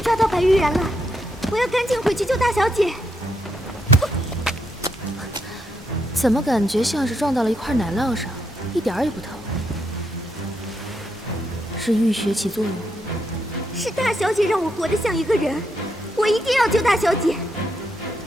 抓到白玉然了，我要赶紧回去救大小姐。怎么感觉像是撞到了一块奶酪上，一点儿也不疼？是浴血起作用？是大小姐让我活得像一个人，我一定要救大小姐。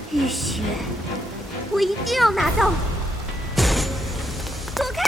浴血，我一定要拿到。躲开！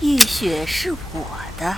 浴血是我的。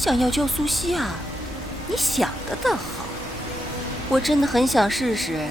想要救苏西啊？你想的倒好。我真的很想试试，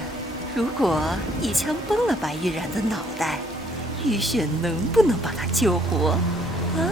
如果一枪崩了白玉然的脑袋，玉雪能不能把他救活？啊！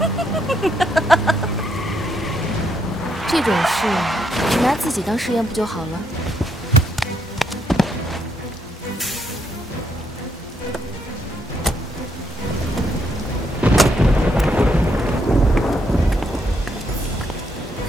这种事，你拿自己当试验不就好了？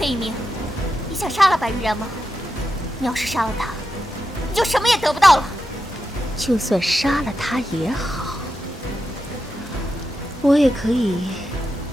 黑明，你想杀了白玉然吗？你要是杀了他，你就什么也得不到了。就算杀了他也好，我也可以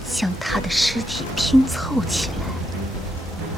将他的尸体拼凑起来，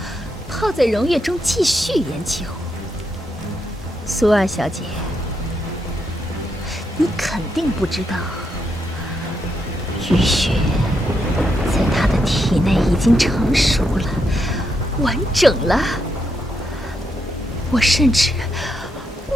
泡在溶液中继续研究。苏二小姐，你肯定不知道，雨雪体内已经成熟了，完整了。我甚至，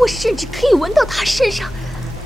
我甚至可以闻到他身上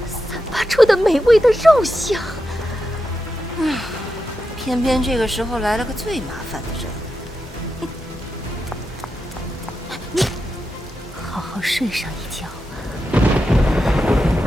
散发出的美味的肉香。嗯，偏偏这个时候来了个最麻烦的人。你好好睡上一觉吧，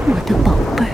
我的宝贝儿。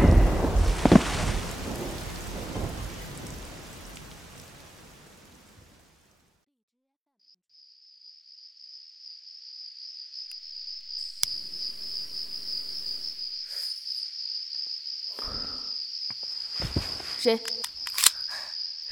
谁？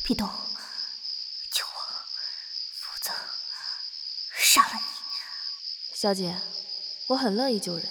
别动，救我，否则杀了你。小姐，我很乐意救人，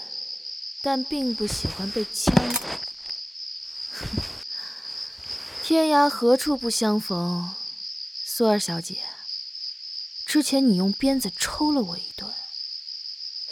但并不喜欢被枪。天涯何处不相逢，苏儿小姐。之前你用鞭子抽了我一顿，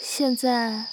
现在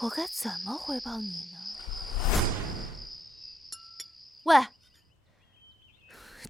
我该怎么回报你呢？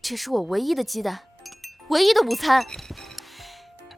这是我唯一的鸡蛋，唯一的午餐。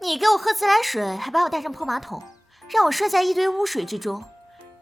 你给我喝自来水，还把我带上破马桶，让我睡在一堆污水之中，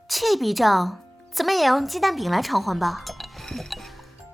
这笔账怎么也要用鸡蛋饼来偿还吧？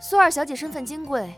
苏二小姐身份金贵，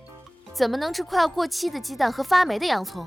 怎么能吃快要过期的鸡蛋和发霉的洋葱？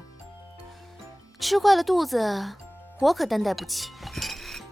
吃坏了肚子，我可担待不起。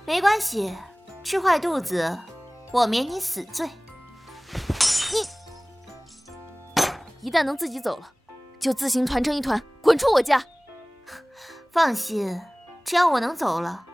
没关系，吃坏肚子，我免你死罪。一旦能自己走了，就自行团成一团，滚出我家。放心，只要我能走了，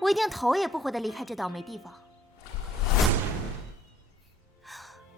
我一定头也不回的离开这倒霉地方。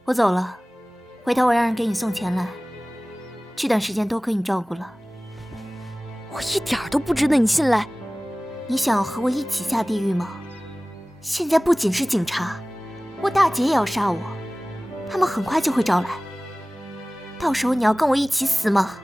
我走了，回头我让人给你送钱来。这段时间都归你照顾了。我一点都不值得你信赖。你想要和我一起下地狱吗？现在不仅是警察，我大姐也要杀我，他们很快就会招来。到时候你要跟我一起死吗？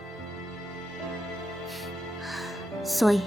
所以，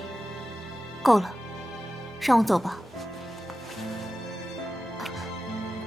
够了，让我走吧。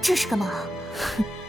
这是干嘛？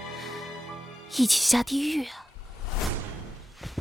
一起下地狱啊！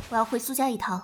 我要回苏家一趟，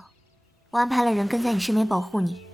我安排了人跟在你身边保护你，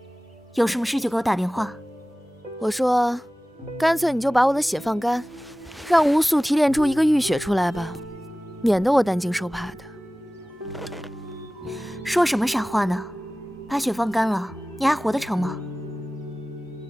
有什么事就给我打电话。我说，干脆你就把我的血放干，让吴素提炼出一个浴血出来吧，免得我担惊受怕的。说什么傻话呢？把血放干了，你还活得成吗？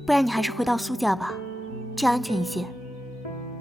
不然你还是回到苏家吧，这样安全一些。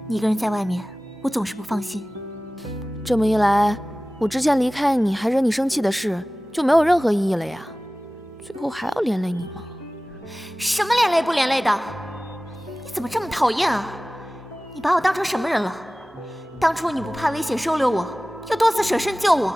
你一个人在外面，我总是不放心。这么一来，我之前离开你还惹你生气的事就没有任何意义了呀。最后还要连累你吗？什么连累不连累的？你怎么这么讨厌啊？你把我当成什么人了？当初你不怕危险收留我，又多次舍身救我。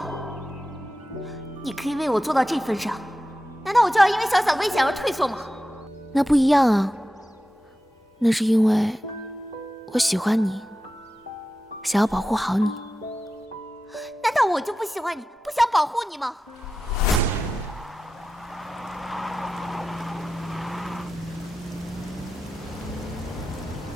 你可以为我做到这份上，难道我就要因为小小危险而退缩吗？那不一样啊。那是因为我喜欢你，想要保护好你。难道道我就不喜欢你，不想保护你吗？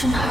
是哪儿？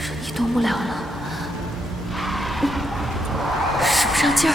是你动不了了，使不上劲儿。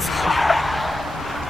操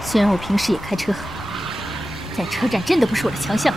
虽然我平时也开车，但车站真的不是我的强项。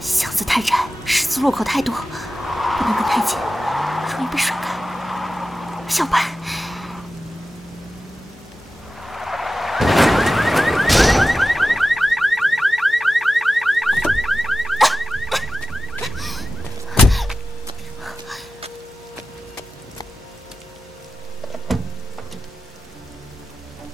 巷子太窄，十字路口太多，不能跟太近，容易被甩开。小白，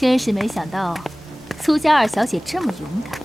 真是没想到，苏家二小姐这么勇敢，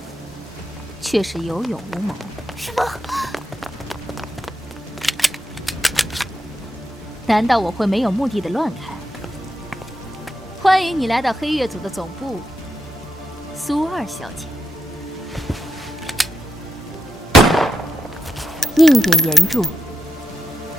却是有勇无谋。什么？难道我会没有目的的乱开？欢迎你来到黑月组的总部，苏二小姐。宁点原著，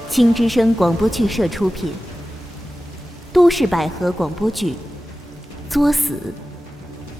青之声广播剧社出品，都市百合广播剧《作死》，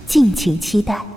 敬请期待。